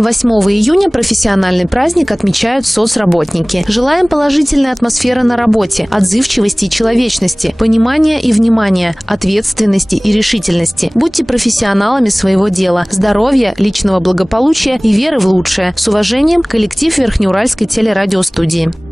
8 июня профессиональный праздник отмечают соцработники. Желаем положительной атмосферы на работе, отзывчивости и человечности, понимания и внимания, ответственности и решительности. Будьте профессионалами своего дела, здоровья, личного благополучия и веры в лучшее. С уважением, коллектив Верхнеуральской телерадиостудии.